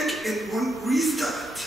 tag and one restart.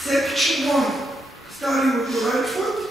Section one, starting with the right foot,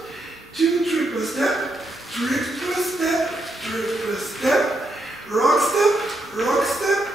two triple step, triple step, triple step, rock step, rock step,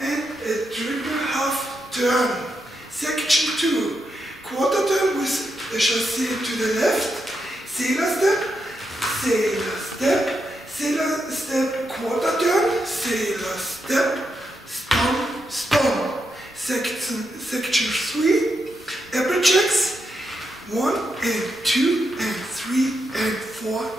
and a triple half turn. Section two, quarter turn with the chassé to the left, sailor step, sailor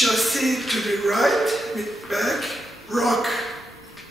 Chassé to the right, mid back, rock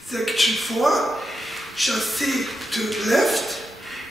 section 4, chassé to left,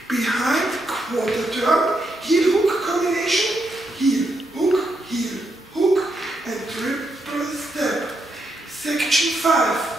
behind quarter turn, heel hook combination, heel hook, heel hook, and triple step. Section 5,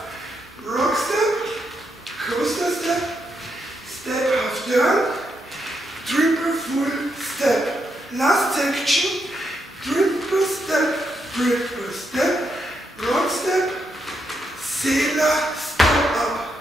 sailor step up.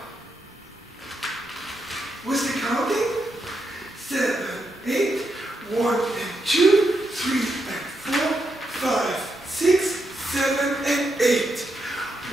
With the counting, seven, eight, one and two, three and four, five, six, seven and eight.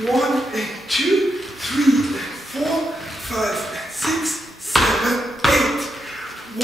One and two, three and four, five and six, seven, eight.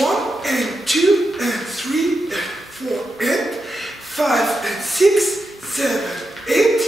One and two and three and four and five and six, seven, eight.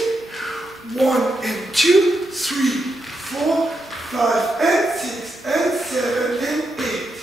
One and two, three, four, five and six and seven and eight.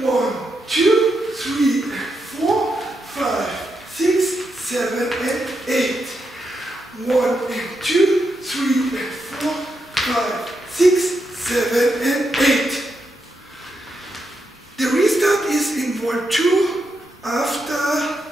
One, two, three and four, five, six, seven and eight. One and two, three and four, five, six, seven and eight. The restart is in wall two after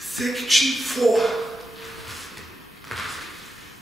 section four.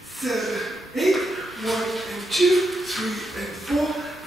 Seven, eight, one and two, three and four,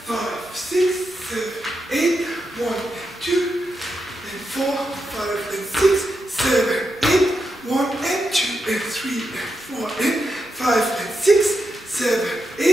five, six, seven, eight, one and two, and four, five and six, seven, eight, one and two and three and four and five and six, seven, eight,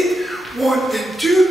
one and two,